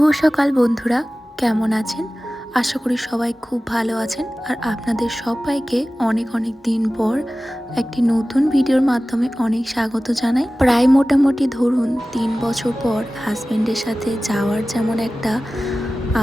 শুভ সকাল বন্ধুরা, কেমন আছেন? আশা করি সবাই খুব ভালো আছেন আর আপনাদের সবাইকে অনেক অনেক দিন পর একটি নতুন ভিডিওর মাধ্যমে অনেক স্বাগত জানাই। প্রায় মোটামুটি ধরুন তিন বছর পর হাজবেন্ডের সাথে যাওয়ার যেমন একটা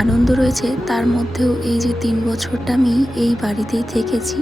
আনন্দ রয়েছে, তার মধ্যেও এই যে তিন বছরটা আমি এই বাড়িতেই থেকেছি,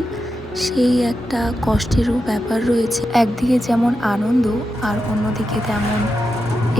সেই একটা কষ্টেরও ব্যাপার রয়েছে। একদিকে যেমন আনন্দ আর অন্যদিকে তেমন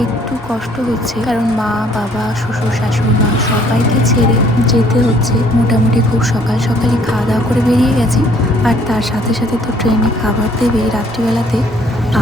একটু কষ্ট হচ্ছে কারণ মা বাবা শ্বশুর শাশুড়ি মা সবাইকে ছেড়ে যেতে হচ্ছে। মোটামুটি খুব সকাল সকালে খাওয়া দাওয়া করে বেরিয়ে গেছি। আর তার সাথে সাথে তো ট্রেনে খাবার দেবে রাত্রিবেলাতে।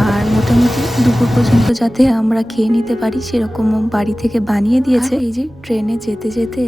আর মোটামুটি দুপুর পর্যন্ত যাতে আমরা খেয়ে নিতে পারি সেরকম বাড়ি থেকে বানিয়ে দিয়েছে। এই যে ট্রেনে যেতে যেতে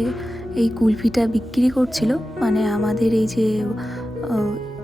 এই কুলফিটা বিক্রি করছিল। মানে আমাদের এই যে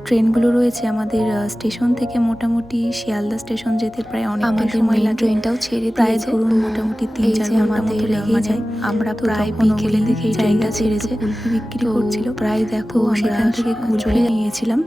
ট্রেনগুলো রয়েছে আমাদের স্টেশন থেকে মোটামুটি শিয়ালদা স্টেশন যেতে প্রায় অনেক আমাদের সময় লাগে। ট্রেনটাও ছেড়ে প্রায় ধরুন মোটামুটি তিন চার ঘণ্টা আমাদের মতো লেগেই মানে যায়। আমরা তো প্রায় বিকেলের দিকে জায়গা ট্রেনটা ছেড়েছে। বিক্রি করছিল। প্রায় দেখো সেখান থেকে কুলফি চলে- নিয়েছিলাম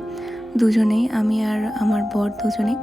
দুজনেই আমি আর আমার বর দুজনেই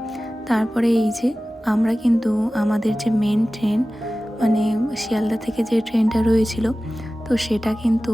তারপরে এই যে আমরা কিন্তু আমাদের যে মেন ট্রেন মানে শিয়ালদা থেকে যে ট্রেনটা রয়েছিল তো সেটা কিন্তু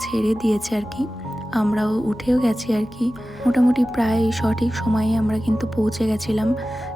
ছেড়ে দিয়েছে আর কি। আমরাও উঠেও গেছি আর কি। মোটামুটি প্রায় সঠিক সময়ে আমরা কিন্তু পৌঁছে গেছিলাম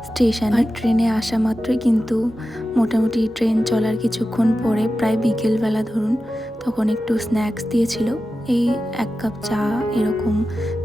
স্টেশন। আর ট্রেনে আসা মাত্রই কিন্তু মোটামুটি ট্রেন চলার কিছুক্ষণ পরে প্রায় বিকেলবেলা ধরুন তখন একটু স্ন্যাক্স দিয়েছিল। এই এক কাপ চা এরকম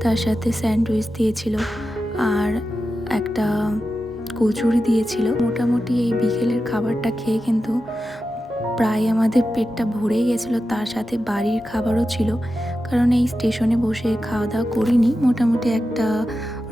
তার সাথে স্যান্ডউইচ দিয়েছিল আর একটা কচুরি দিয়েছিল। মোটামুটি এই বিকেলের খাবারটা খেয়ে কিন্তু প্রায় আমাদের পেটটা ভরেই গেছিল, তার সাথে বাড়ির খাবারও ছিল। কারণ এই স্টেশনে বসে খাওয়া দাওয়া করিনি, মোটামুটি একটা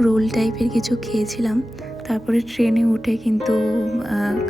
রোল টাইপের কিছু খেয়েছিলাম। তারপরে ট্রেনে উঠে কিন্তু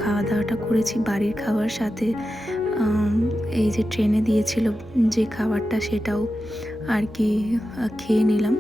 খাওয়া দাওয়াটা করেছি বাড়ির খাবার সাথে। এই যে ট্রেনে দিয়েছিল যে খাবারটা সেটাও আর কি খেয়ে নিলাম।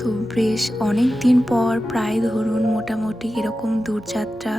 তো বেশ অনেক দিন পর প্রায় ধরুন মোটামুটি এরকম দূরযাত্রা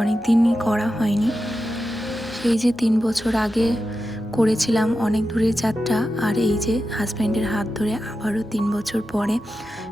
অনেক দিনই করা হয়নি। সেই যে তিন বছর আগে করেছিলাম অনেক দূরের যাত্রা, আর এই যে হাজব্যান্ডের হাত ধরে আবারও তিন বছর পরে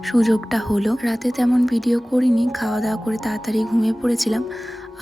সুযোগটা হলো। রাতে তেমন ভিডিও করিনি খাওয়া দাওয়া করে তাড়াতাড়ি ঘুমিয়ে পড়েছিলাম।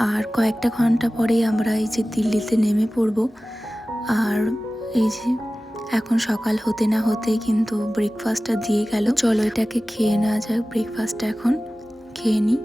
আর কয়েকটা ঘণ্টা পরেই আমরা এই যে দিল্লিতে নেমে পড়ব। আর এই যে এখন সকাল হতে না হতেই কিন্তু ব্রেকফাস্টটা দিয়ে গেল। চলো এটাকে খেয়ে নেওয়া যাক ব্রেকফাস্টটা এখন খেয়ে নিই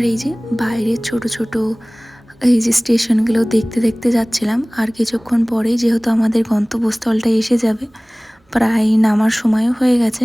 আর এই যে বাইরের ছোট ছোট, এই যে স্টেশনগুলো দেখতে দেখতে যাচ্ছিলাম। আর কিছুক্ষণ পরেই যেহেতু আমাদের গন্তব্যস্থলটা এসে যাবে, প্রায় নামার সময়ও হয়ে গেছে।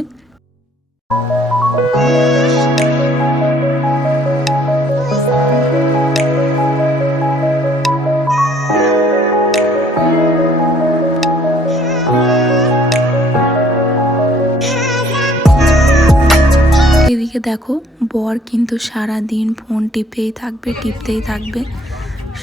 এদিকে দেখো বর কিন্তু সারা দিন ফোন টিপতেই থাকবে টিপতেই থাকবে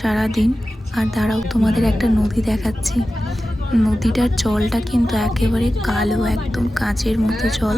সারা দিন আর দাঁড়াও, তোমাদের একটা নদী দেখাচ্ছি। নদীটার জলটা কিন্তু একেবারে কালো, একদম কাঁচের মতো জল।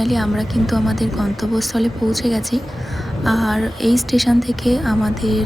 ফাইনালি আমরা কিন্তু আমাদের গন্তব্যস্থলে পৌঁছে গেছি। আর এই স্টেশন থেকে আমাদের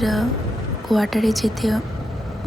কোয়ার্টারে যেতে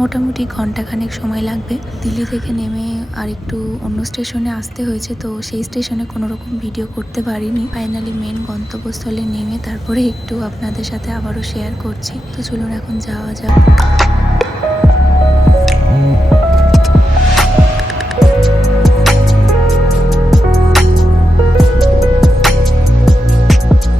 মোটামুটি ঘন্টাখানেক সময় লাগবে। দিল্লি থেকে নেমে আর একটু অন্য স্টেশনে আসতে হয়েছে, তো সেই স্টেশনে কোনো রকম ভিডিও করতে পারিনি। ফাইনালি মেন গন্তব্যস্থলে নেমে তারপরে একটু আপনাদের সাথে আবারও শেয়ার করছি। তো চলুন এখন যাওয়া যাক।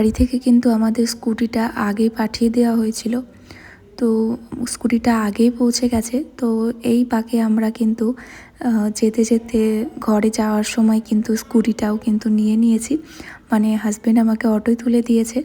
বাড়ি থেকে কিন্তু আমাদের স্কুটিটা আগে পাঠিয়ে দেওয়া হয়েছিল। তো স্কুটিটা আগেই পৌঁছে গেছে। তো এই পাকে আমরা কিন্তু যেতে যেতে ঘরে যাওয়ার সময় কিন্তু স্কুটিটাও কিন্তু নিয়ে নিয়েছি। মানে হাজব্যান্ড আমাকে অটোয় তুলে দিয়েছে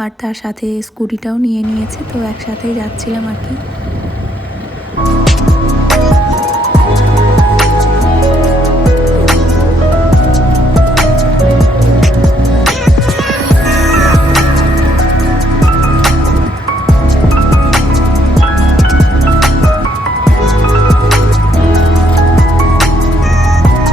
আর তার সাথে স্কুটিটাও নিয়ে নিয়েছে। তো একসাথেই যাচ্ছিলাম আর কি।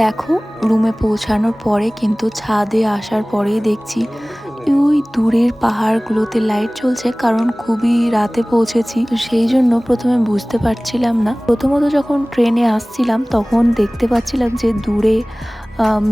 দেখো, রুমে পৌঁছানোর পরে কিন্তু ছাদে আসার পরেই দেখছি ওই দূরের পাহাড়গুলোতে লাইট জ্বলছে কারণ খুবই রাতে পৌঁছেছি। সেই জন্য প্রথমে বুঝতে পারছিলাম না। প্রথমত যখন ট্রেনে আসছিলাম, তখন দেখতে পাচ্ছিলাম যে দূরে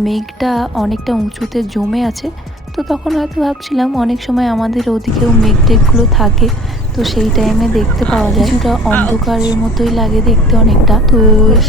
মেঘটা অনেকটা উঁচুতে জমে আছে। তো তখন হয়তো ভাবছিলাম অনেক সময় আমাদের ওদিকেও মেঘ টেঘগুলো থাকে, তো সেই টাইমে দেখতে পাওয়া যায়। কিছুটা অন্ধকারের মতোই লাগে দেখতে অনেকটা। তো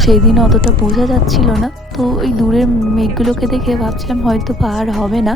সেদিন অতটা বোঝা যাচ্ছিল না। তো ওই দূরের মেঘগুলোকে দেখে ভাবছিলাম হয়তো পাহাড় হবে না।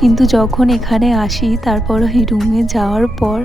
কিন্তু যখন এখানে আসি তারপর ওই রুমে যাওয়ার পর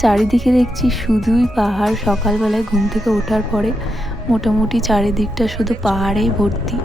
চারিদিকে দেখছি শুধুই পাহাড়। সকালবেলায় ঘুম থেকে ওঠার পরে মোটামুটি চারিদিকটা শুধু পাহাড়েই ভর্তি।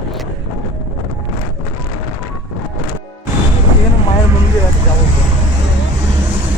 মায়ের মন্দির আছে যাব।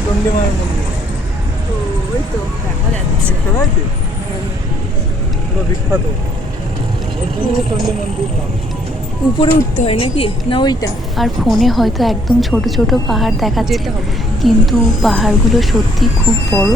তো। মায়ের মন্দির। ওই তো দেখা যাচ্ছে। শোনা আছে পুরো বিখ্যাত। উপরে উঠতে হয় নাকি? না ওইটা। আর ফোনে হয়তো একদম ছোট ছোট পাহাড় দেখা যেতে হবে। কিন্তু পাহাড়গুলো সত্যি খুব বড়।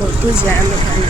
কত জ্যাম এখানে।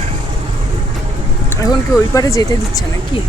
এখন কি ওই পারে যেতে দিচ্ছে নাকি?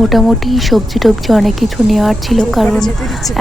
মোটামুটি সবজি টবজি অনেক কিছু নেওয়ার ছিল কারণ?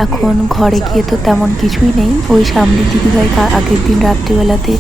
এখন ঘরে গিয়ে তো তেমন কিছুই নেই। ওই সামনে দিদিভাই আগের দিন রাত্রিবেলাতে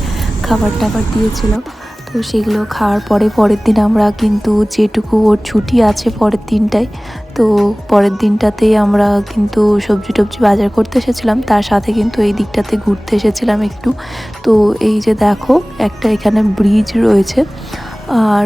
খাবার টাবার দিয়েছিল তো সেগুলো খাওয়ার পরে পরের দিন আমরা কিন্তু যেটুকু ওর ছুটি আছে পরের দিনটায় তো পরের দিনটাতেই আমরা কিন্তু সবজি টবজি বাজার করতে এসেছিলাম। তার সাথে কিন্তু এই দিকটাতে ঘুরতে এসেছিলাম একটু। তো এই যে দেখো একটা এখানে ব্রিজ রয়েছে আর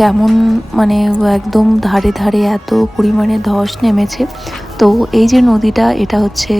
কেমন মানে একদম ধারে ধারে এত পরিমাণে ধস নেমেছে। তো এই যে নদীটা, এটা হচ্ছে,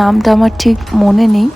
নামটা আমার ঠিক মনে নেই।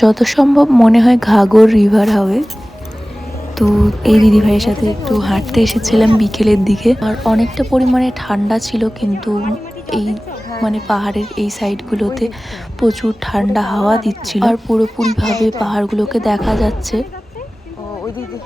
যত সম্ভব মনে হয় ঘাগর রিভার হবে। তো এই দিদিভাইয়ের সাথে একটু হাঁটতে এসেছিলাম বিকেলের দিকে। আর অনেকটা পরিমাণে ঠান্ডা ছিল, কিন্তু এই মানে পাহাড়ের এই সাইডগুলোতে প্রচুর ঠান্ডা হাওয়া দিচ্ছিল। আর পুরোপুরিভাবে পাহাড়গুলোকে দেখা যাচ্ছে। ওইদিকে।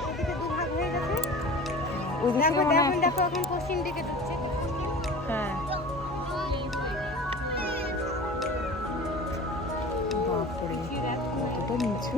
দেখো দেখো দেখো এখন পশ্চিম দিকে ঢুকছে। হ্যাঁ। বাপরে কতটা নিচু।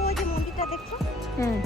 ওই হুম।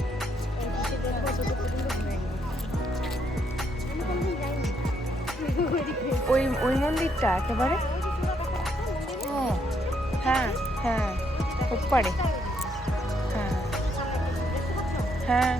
ওই ওই মন্দিরটা একেবারে? হ্যাঁ হ্যাঁ ওপারে। হ্যাঁ। হ্যাঁ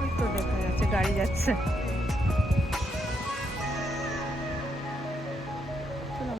ওই তো দেখা যাচ্ছে গাড়ি যাচ্ছে।